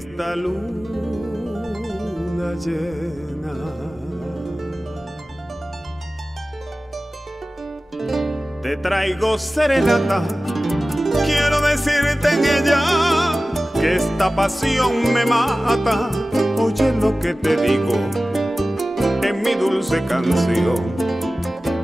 esta luna llena. Te traigo serenata, quiero decirte en ella que esta pasión me mata. Oye lo que te digo en mi dulce canción,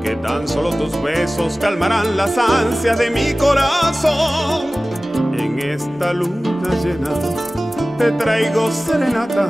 que tan solo tus besos calmarán las ansias de mi corazón. En esta luna llena te traigo serenata,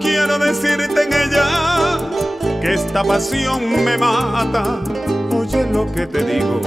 quiero decirte en ella que esta pasión me mata. Oye lo que te digo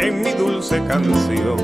en mi dulce canción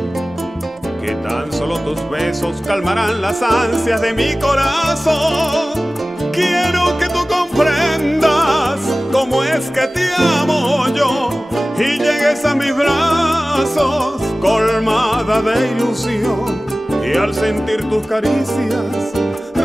que tan solo tus besos calmarán las ansias de mi corazón. Quiero que tú comprendas cómo es que te amo yo y llegues a mis brazos colmada de ilusión. Y al sentir tus caricias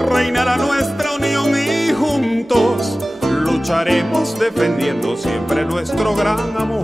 reinará nuestra unión y juntos lucharemos defendiendo siempre nuestro gran amor.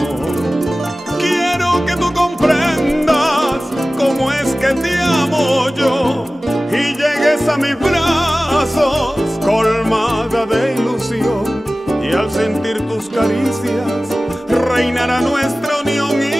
Quiero que tú comprendas cómo es que te amo yo y llegues a mis brazos colmada de ilusión y al sentir tus caricias reinará nuestra unión y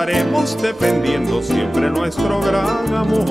lucharemos defendiendo siempre nuestro gran amor.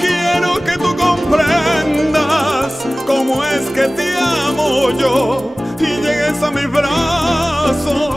Quiero que te amo yo y llegues a mis brazos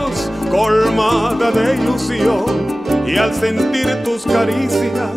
colmada de ilusión y al sentir tus caricias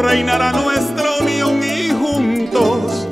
reinará nuestra unión y juntos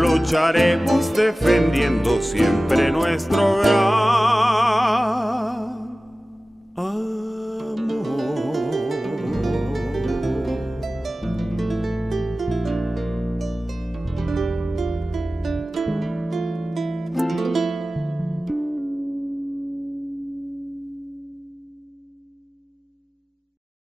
lucharemos defendiendo siempre nuestro gran